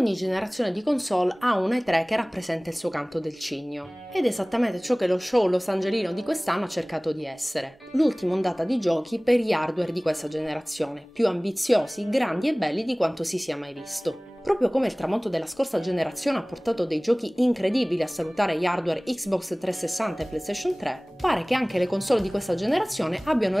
ogni generazione di console ha una E3 che rappresenta il suo canto del cigno. Ed è esattamente ciò che lo show Los Angelino di quest'anno ha cercato di essere. L'ultima ondata di giochi per gli hardware di questa generazione, più ambiziosi, grandi e belli di quanto si sia mai visto. Proprio come il tramonto della scorsa generazione ha portato dei giochi incredibili a salutare gli hardware Xbox 360 e PlayStation 3, pare che anche le console di questa generazione abbiano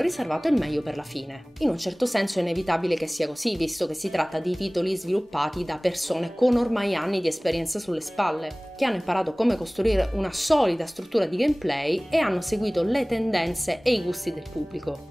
riservato il meglio per la fine. In un certo senso è inevitabile che sia così, visto che si tratta di titoli sviluppati da persone con ormai anni di esperienza sulle spalle, che hanno imparato come costruire una solida struttura di gameplay e hanno seguito le tendenze e i gusti del pubblico.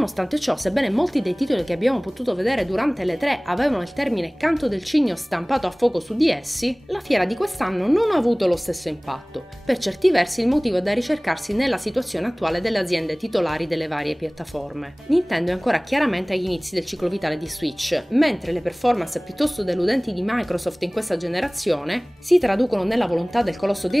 Nonostante ciò, sebbene molti dei titoli che abbiamo potuto vedere durante le tre avevano il termine canto del cigno stampato a fuoco su di essi, la fiera di quest'anno non ha avuto lo stesso impatto. Per certi versi il motivo è da ricercarsi nella situazione attuale delle aziende titolari delle varie piattaforme. Nintendo è ancora chiaramente agli inizi del ciclo vitale di Switch, mentre le performance piuttosto deludenti di Microsoft in questa generazione si traducono nella volontà del colosso di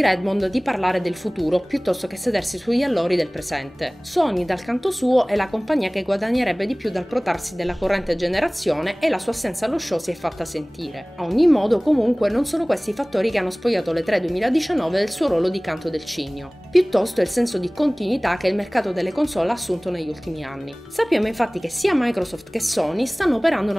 Redmond di parlare del futuro piuttosto che sedersi sugli allori del presente. Sony dal canto suo è la compagnia che guadagnerebbe di più dal protarsi della corrente generazione e la sua assenza allo show si è fatta sentire. A ogni modo, comunque, non sono questi i fattori che hanno spogliato le 3 2019 del suo ruolo di canto del cigno, piuttosto il senso di continuità che il mercato delle console ha assunto negli ultimi anni. Sappiamo infatti che sia Microsoft che Sony stanno operando un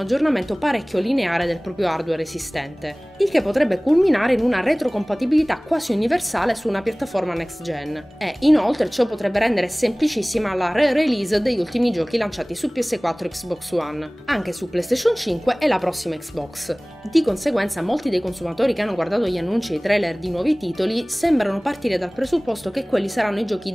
aggiornamento parecchio lineare del proprio hardware esistente, il che potrebbe culminare in una retrocompatibilità quasi universale su una piattaforma next gen. E inoltre ciò potrebbe rendere semplicissima la re-release degli ultimi giochi lanciati su PS4 e Xbox One, anche su PlayStation 5 e la prossima Xbox. Di conseguenza molti dei consumatori che hanno guardato gli annunci e i trailer di nuovi titoli sembrano partire dal presupposto che quelli saranno i giochi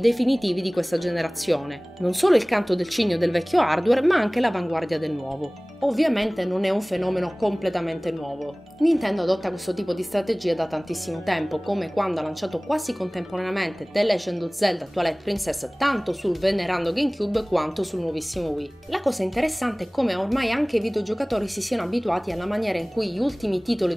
definitivi di questa generazione, non solo il canto del cigno del vecchio hardware ma anche l'avanguardia del nuovo. Ovviamente non è un fenomeno completamente nuovo. Nintendo adotta questo tipo di strategia da tantissimo tempo, come quando ha lanciato quasi contemporaneamente The Legend of Zelda Twilight Princess tanto sul venerando GameCube quanto sul nuovissimo Wii. La cosa interessante è come ormai anche i videogiocatori si siano abituati alla maniera in cui gli ultimi titoli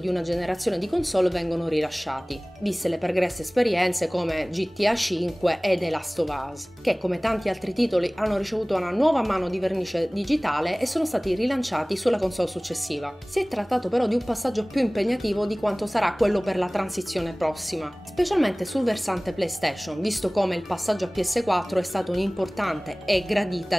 di una generazione di console vengono rilasciati, viste le pregresse esperienze come GTA V e The Last of Us, che come tanti altri titoli hanno ricevuto una nuova mano di vernice digitale e sono stati rilanciati sulla console successiva. Si è trattato però di un passaggio più impegnativo di quanto sarà quello per la transizione prossima, specialmente sul versante PlayStation, visto come il passaggio a PS4 è stato un'importante e gradita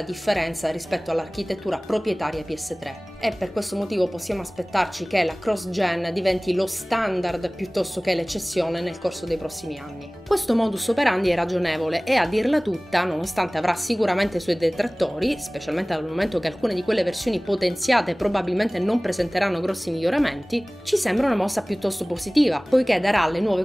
differenza rispetto all'architettura proprietaria PS3 e per questo motivo possiamo aspettarci che la cross-gen diventi lo standard piuttosto che l'eccezione nel corso dei prossimi anni. Questo modus operandi è ragionevole e a dirla tutta, nonostante avrà sicuramente i suoi detrattori, specialmente dal momento che alcune di quelle versioni potenziate probabilmente non presenteranno grossi miglioramenti, ci sembra una mossa piuttosto positiva, poiché darà alle nuove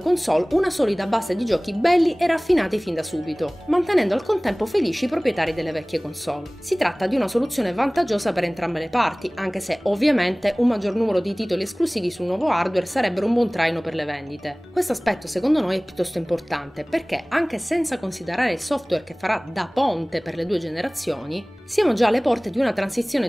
console una solida base di giochi belli e raffinati fin da subito, mantenendo al contempo felici i proprietari delle vecchie console. Si tratta di una soluzione vantaggiosa per entrambe le parti, anche se ovviamente un maggior numero di titoli esclusivi sul nuovo hardware sarebbero un buon traino per le vendite. Questo aspetto secondo noi è piuttosto importante perché anche senza considerare il software che farà da ponte per le due generazioni, siamo già alle porte di una transizione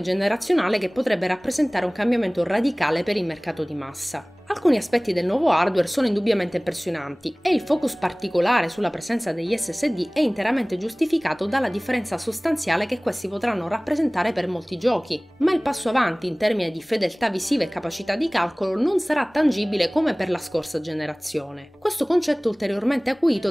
generazionale che potrebbe rappresentare un cambiamento radicale per il mercato di massa. Alcuni aspetti del nuovo hardware sono indubbiamente impressionanti e il focus particolare sulla presenza degli SSD è interamente giustificato dalla differenza sostanziale che questi potranno rappresentare per molti giochi, ma il passo avanti in termini di fedeltà visiva e capacità di calcolo non sarà tangibile come per la scorsa generazione. Questo concetto è ulteriormente acuito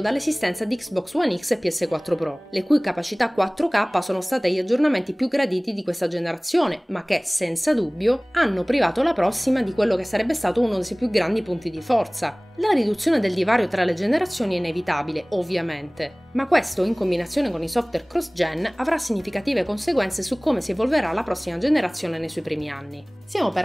dall'esistenza di Xbox One X e PS4 Pro, le cui capacità 4K sono state gli aggiornamenti più graditi di questa generazione, ma che, senza dubbio, hanno privato la prossima di quello che sarebbe stato uno dei più grandi punti di forza. La riduzione del divario tra le generazioni è inevitabile, ovviamente, ma questo, in combinazione con i software cross-gen, avrà significative conseguenze su come si evolverà la prossima generazione nei suoi primi anni. Siamo per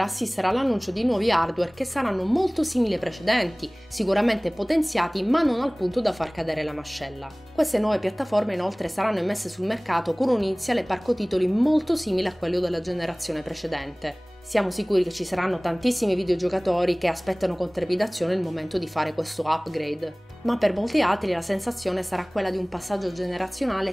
assistere all'annuncio di nuovi hardware che saranno molto simili ai precedenti, sicuramente potenziati ma non al punto da far cadere la mascella. Queste nuove piattaforme inoltre saranno immesse sul mercato con un iniziale parco titoli molto simile a quello della generazione precedente, siamo sicuri che ci saranno tantissimi videogiocatori che aspettano con trepidazione il momento di fare questo upgrade. Ma per molti altri la sensazione sarà quella di un passaggio generazionale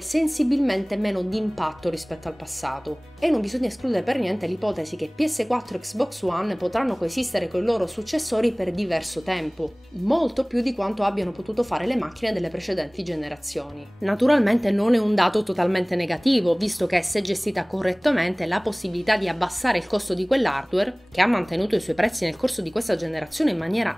sensibilmente meno d'impatto rispetto al passato. E non bisogna escludere per niente l'ipotesi che PS4 e Xbox One potranno coesistere con i loro successori per diverso tempo, molto più di quanto abbiano potuto fare le macchine delle precedenti generazioni. Naturalmente non è un dato totalmente negativo, visto che se gestita correttamente la possibilità di abbassare il costo di quell'hardware, che ha mantenuto i suoi prezzi nel corso di questa generazione in maniera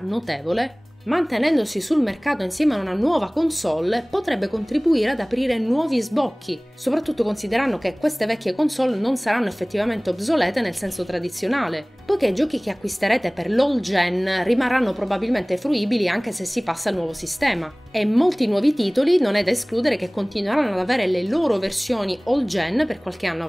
notevole, mantenendosi sul mercato insieme a una nuova console, potrebbe contribuire ad aprire nuovi sbocchi, soprattutto considerando che queste vecchie console non saranno effettivamente obsolete nel senso tradizionale, poiché i giochi che acquisterete per l'old gen rimarranno probabilmente fruibili anche se si passa al nuovo sistema. E molti nuovi titoli non è da escludere che continueranno ad avere le loro versioni old gen per qualche anno a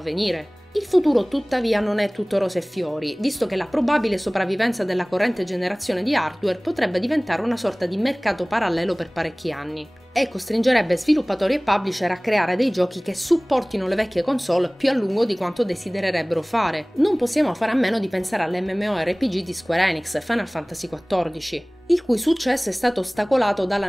venire. Il futuro tuttavia non è tutto rose e fiori, visto che la probabile sopravvivenza della corrente generazione di hardware potrebbe diventare una sorta di mercato parallelo per parecchi anni e costringerebbe sviluppatori e publisher a creare dei giochi che supportino le vecchie console più a lungo di quanto desidererebbero fare. Non possiamo fare a meno di pensare all'MMORPG di Square Enix, Final Fantasy XIV il cui successo è stato ostacolato dalla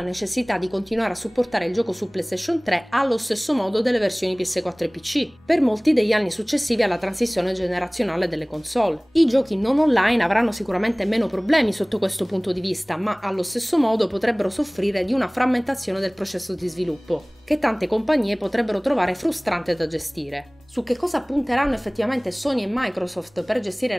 necessità di continuare a supportare il gioco su PlayStation 3 allo stesso modo delle versioni PS4 e PC, per molti degli anni successivi alla transizione generazionale delle console. I giochi non online avranno sicuramente meno problemi sotto questo punto di vista, ma allo stesso modo potrebbero soffrire di una frammentazione del processo di sviluppo, che tante compagnie potrebbero trovare frustrante da gestire. Su che cosa punteranno effettivamente Sony e Microsoft per gestire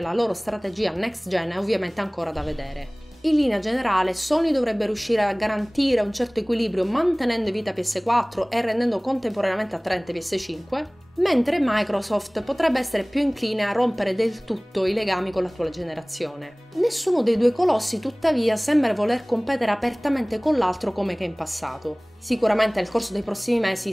la loro strategia next gen è ovviamente ancora da vedere. In linea generale, Sony dovrebbe riuscire a garantire un certo equilibrio mantenendo vita PS4 e rendendo contemporaneamente attraente PS5, mentre Microsoft potrebbe essere più incline a rompere del tutto i legami con l'attuale generazione. Nessuno dei due colossi tuttavia sembra voler competere apertamente con l'altro come che in passato. Sicuramente nel corso dei prossimi mesi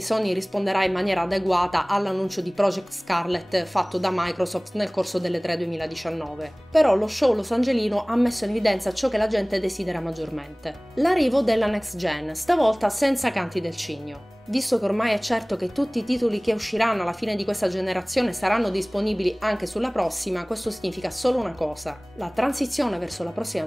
Sony risponderà in maniera adeguata all'annuncio di Project Scarlet fatto da Microsoft nel corso delle 3 2019. Però lo show Los Angelino ha messo in evidenza ciò che la gente desidera maggiormente. L'arrivo della next gen, stavolta senza canti del cigno. Visto che ormai è certo che tutti i titoli che usciranno alla fine di questa generazione saranno disponibili anche sulla prossima, questo significa solo una cosa. La transizione verso la prossima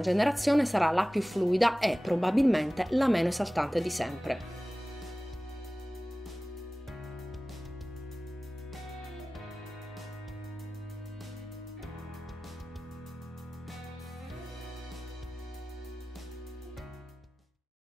generazione sarà la più fluida e probabilmente la meno esaltante di sempre.